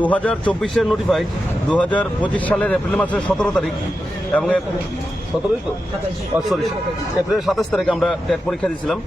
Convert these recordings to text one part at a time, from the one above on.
দু হাজার চব্বিশের নোটিফাইড দু হাজার পঁচিশ সালের এপ্রিল মাসের সতেরো তারিখ এবং সতেরোই তো? সরি এপ্রিলের সাতাশ তারিখে আমরা টেট পরীক্ষা দিয়েছিলাম।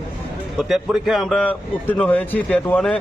তো টেট পরীক্ষায় আমরা উত্তীর্ণ হয়েছি টেট ওয়ানে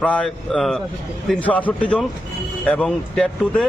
প্রায় তিনশো আটষট্টি জন এবং টেট টুতে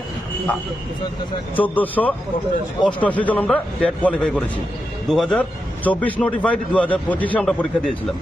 চোদ্দোশো অষ্টআশি জন আমরা টেট কোয়ালিফাই করেছি। দু হাজার চব্বিশ নোটিফাইড দু হাজার পঁচিশে আমরা পরীক্ষা দিয়েছিলাম।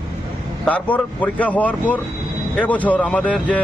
তারপর পরীক্ষা হওয়ার পর এবছর আমাদের যে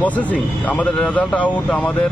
প্রসেসিং আমাদের রেজাল্ট আউট আমাদের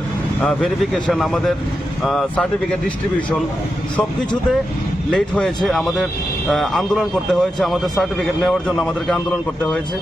ভেরিফিকেশন আমাদের সার্টিফিকেট ডিস্ট্রিবিউশন সব কিছুতে লেট হয়েছে, আমাদের আন্দোলন করতে হয়েছে, আমাদের সার্টিফিকেট নেওয়ার জন্য আমাদেরকে আন্দোলন করতে হয়েছে।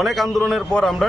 অনেক আন্দোলনের পর আমরা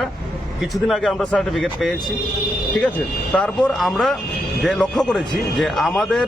কিছুদিন আগে আমরা সার্টিফিকেট পেয়েছি, ঠিক আছে? তারপর আমরা যে লক্ষ্য করেছি যে আমাদের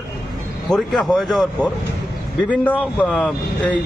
পরীক্ষা হয়ে যাওয়ার পর বিভিন্ন এই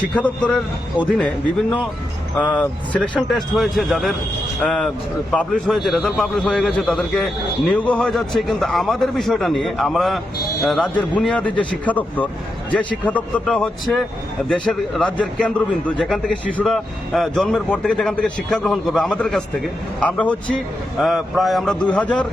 শিক্ষা দপ্তরের অধীনে বিভিন্ন সিলেকশন টেস্ট হয়েছে, যাদের পাবলিশ হয়েছে রেজাল্ট পাবলিশ হয়ে গেছে, তাদেরকে নিয়োগও হয়ে যাচ্ছে। কিন্তু আমাদের বিষয়টা নিয়ে আমরা রাজ্যের বুনিয়াদী যে শিক্ষা দপ্তর, যে শিক্ষা দপ্তরটা হচ্ছে দেশের রাজ্যের কেন্দ্রবিন্দু, যেখান থেকে শিশুরা জন্মের পর থেকে যেখান থেকে শিক্ষা গ্রহণ করবে, আমাদের কাছ থেকে, আমরা হচ্ছি প্রায় আমরা দুই হাজার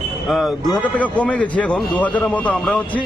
দুই হাজার টাকা কমে গেছি এখন দু হাজারের মতো আমরা হচ্ছি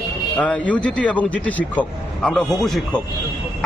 ইউজিটি এবং জিটি শিক্ষক। আমরা হবু শিক্ষক।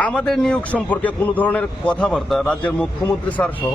আমাদের নিয়োগ সম্পর্কে কোনো ধরনের কথাবার্তা রাজ্যের মুখ্যমন্ত্রী স্যার সহ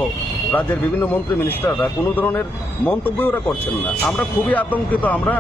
রাজ্যের বিভিন্ন মন্ত্রী মিনিস্টাররা কোনো ধরনের মন্তব্য ওরা করছেন না। আমরা খুবই আতঙ্কিত, আমরা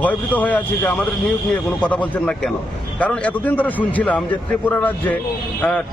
ভয়ভীত হয়ে আছি যে আমাদের নিয়োগ নিয়ে কোনো কথা বলছেন না কেন। কারণ এতদিন ধরে শুনছিলাম যে ত্রিপুরা রাজ্যে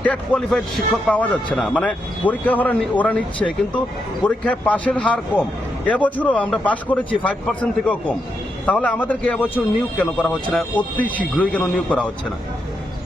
টেট কোয়ালিফাইড শিক্ষক পাওয়া যাচ্ছে না। মানে পরীক্ষা ওরা ওরা নিচ্ছে, কিন্তু পরীক্ষায় পাশের হার কম। এবছরও আমরা পাশ করেছি, ফাইভ পার্সেন্ট থেকেও কম। তাহলে আমাদেরকে এবছর নিয়োগ কেন করা হচ্ছে না? অতি শীঘ্রই কেন নিয়োগ করা হচ্ছে না?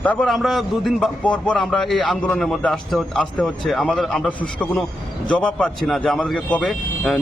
তারপর আমরা দুদিন পর পর আমরা এই আন্দোলনের মধ্যে আসতে আসতে হচ্ছে। আমাদের আমরা সুষ্ঠু কোনো জবাব পাচ্ছি না যে আমাদেরকে কবে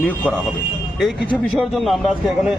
নিয়োগ করা হবে। এই কিছু বিষয়ের জন্য আমরা আজকে এখানে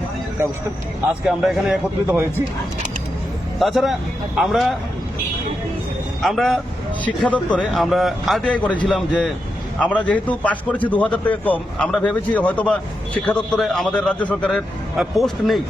আজকে আমরা এখানে একত্রিত হয়েছি। তাছাড়া আমরা আমরা শিক্ষা দপ্তরে আমরা আরটিআই করেছিলাম যে আমরা যেহেতু পাশ করেছি দু হাজার থেকে কম, আমরা ভেবেছি হয়তোবা শিক্ষা দপ্তরে আমাদের রাজ্য সরকারের পোস্ট নেই।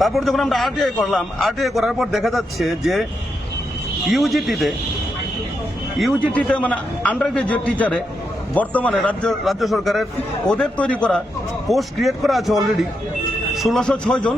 তারপর যখন আমরা আরটিআই করলাম আরটিআই করার পর দেখা যাচ্ছে যে ইউজিটিতে ইউজিটিতে মানে আন্ডার গ্রাজুয়েট টিচারে বর্তমানে রাজ্য রাজ্য সরকারের ওদের তৈরি করা পোস্ট ক্রিয়েট করা আছে অলরেডি ষোলোশো ছয় জন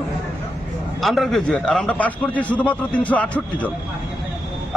আন্ডার গ্রাজুয়েট আর আমরা পাশ করেছি শুধুমাত্র তিনশো আটষট্টি জন।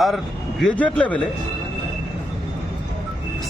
আর গ্রাজুয়েট লেভেলে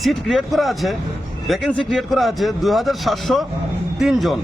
সিট ক্রিয়েট করা আছে ভ্যাকেন্সি ক্রিয়েট করা আছে দুই হাজার সাতশো তিন জন।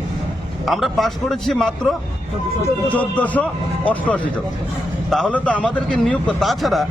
আমরা পাশ করেছি মাত্র চোদ্দশো অষ্টআশি জন। তাহলে তো আমাদেরকে নিয়োগ তাছাড়া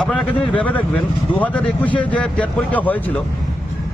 আপনারা একটা জিনিস ভেবে দেখবেন দু হাজার একুশে যে টেট পরীক্ষা হয়েছিল,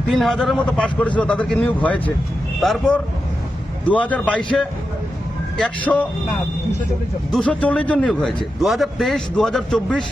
তিন হাজারের মতো পাশ করেছিল, তাদেরকে নিয়োগ হয়েছে। তারপর দু হাজার বাইশে একশো দুশো চল্লিশ জন নিয়োগ হয়েছে। দু হাজার তেইশ দু হাজার চব্বিশ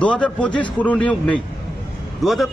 দু হাজার পঁচিশ কোনো নিয়োগ নেই। দু হাজার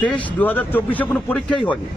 তেইশ দু হাজার চব্বিশে কোনো পরীক্ষাই হয়নি।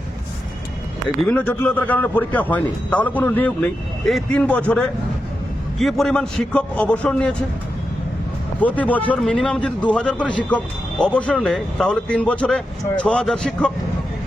বিভিন্ন জটিলতার কারণে পরীক্ষা হয়নি। তাহলে কোনো নিয়োগ নেই। এই তিন বছরে কি পরিমাণ শিক্ষক অবসর নিয়েছে? প্রতি বছর মিনিমাম যদি দু হাজার করে শিক্ষক অবসর নেয়, তাহলে তিন বছরে ছ হাজার শিক্ষক।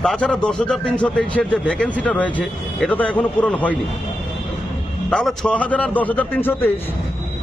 তাছাড়া দশ হাজার তিনশো তেইশের যে ভ্যাকেন্সিটা রয়েছে, এটা তো এখনও পূরণ হয়নি। তাহলে ছ হাজার আর দশ হাজার তিনশো তেইশ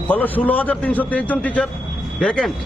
হলো ষোলো হাজার তিনশো তেইশ জন টিচার ভ্যাকেন্ট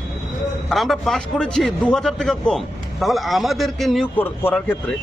আর আমরা পাশ করেছি দু হাজার থেকে কম। তাহলে আমাদেরকে নিয়োগ কর- করার ক্ষেত্রে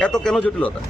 এত কেন জটিলতা?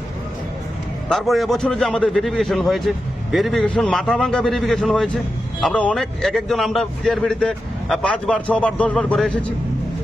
তারপরে এবছরে যে আমাদের ভেরিফিকেশন হয়েছে ভেরিফিকেশন মাথা ভাঙ্গা ভেরিফিকেশন হয়েছে। আমরা অনেক এক একজন আমরা টিআরবিডিতে পাঁচবার, ছবার, দশবার করে এসেছি।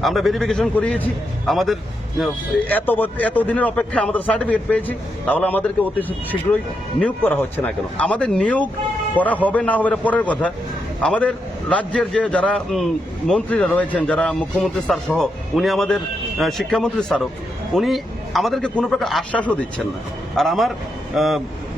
আমরা ভেরিফিকেশন করিয়েছি। আমাদের এত এত দিনের অপেক্ষায় আমাদের সার্টিফিকেট পেয়েছি। তাহলে আমাদেরকে অতি শীঘ্রই নিয়োগ করা হচ্ছে না কেন? আমাদের নিয়োগ করা হবে না হবে পরের কথা। আমাদের রাজ্যের যে যারা মন্ত্রীরা রয়েছেন, যারা মুখ্যমন্ত্রী স্যার সহ, উনি আমাদের শিক্ষামন্ত্রী স্যারও, উনি আমাদেরকে কোনো প্রকার আশ্বাসও দিচ্ছেন না। আর আমার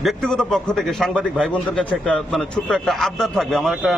ব্যক্তিগত পক্ষ থেকে সাংবাদিক ভাই বোনদের কাছে একটা মানে ছোট্ট একটা আবদার থাকবে, আমার একটা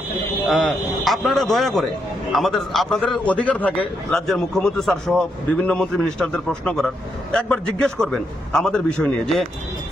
আপনারা দয়া করে, আমাদের, আপনাদের অধিকার থাকে রাজ্যের মুখ্যমন্ত্রী স্যার সহ বিভিন্ন মন্ত্রী মিনিস্টারদের প্রশ্ন করার। একবার জিজ্ঞেস করবেন আমাদের বিষয় নিয়ে যে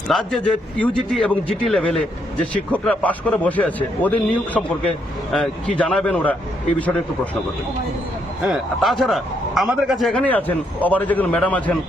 রাজ্যে যে ইউজিটি এবং জিটি লেভেলে যে শিক্ষকরা পাশ করে বসে আছে, ওদের নিয়োগ সম্পর্কে কি জানাবেন ওরা? এই বিষয়টা একটু প্রশ্ন করবেন হ্যাঁ তাছাড়া আমাদের কাছে এখানেই আছেন ওভারে যেগুলো ম্যাডাম আছেন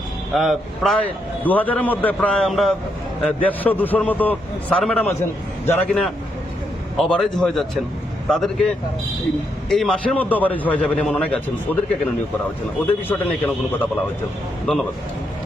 প্রায় দু হাজারের মধ্যে প্রায় আমরা দেড়শো, দুশোর মতো স্যার ম্যাডাম আছেন, যারা কিনা ওভারেজ হয়ে যাচ্ছেন। তাদেরকে এই- এই মাসের মধ্যে অভারেজ হয়ে যাবেন এমন অনেক আছেন, ওদেরকে কেন নিয়োগ করা হচ্ছে না? ওদের বিষয়টা নিয়ে কেন কোনো কথা বলা হচ্ছে ধন্যবাদ।